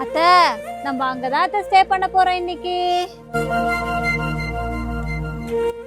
அத்த நம்ம அங்கதான் அத்தை ஸ்டே பண்ண போறோம் இன்னைக்கு.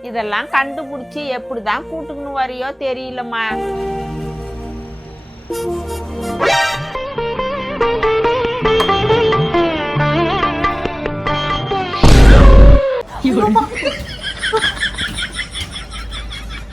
இதெல்லாம் கண்டுபிடிச்சி எப்படிதான் கூட்டுக்குன்னு வரியோ தெரியலம்மா.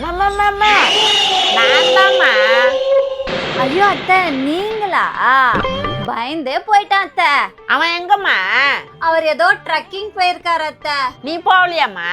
மாமா. மாமா நான் தாம்மா ஐயோ அத்தை நீங்களா? பயந்தே போயிட்டான் அத்தை. அவன் எங்கம்மா? அவர் ஏதோ ட்ரக்கிங் போயிருக்காரு அத்தை. நீ போகலையாம்மா?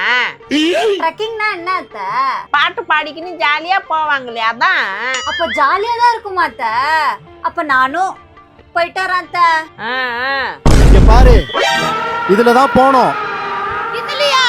ட்ரக்கிங்னா என்ன அத்தை? பாட்டு பாடிக்கின்னு ஜாலியா போவாங்களே அதான். அப்ப ஜாலியா தான் இருக்குமா அத்தை? அப்ப நானும் போயிட்டு வரேன் அத்தை. ஆ, ஆ. இங்க பாரு. இதுல தான் போனோம். இதுலயா?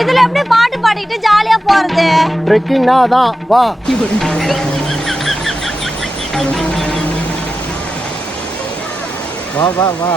இதுல எப்படி பாட்டு பாடிட்டு ஜாலியா போறது? ட்ரெக்கிங்னா அதான். வா. வா வா வா.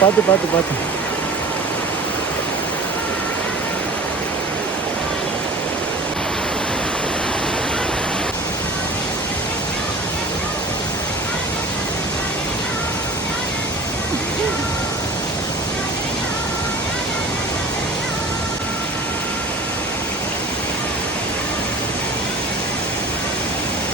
பார்த்து பார்த்து பார்த்து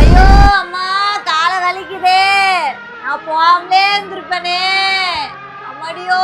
ஐயோ அம்மா காலை வலிக்குதே. நான் போகாமலே இருந்திருப்பேனே. அம்மாடியோ.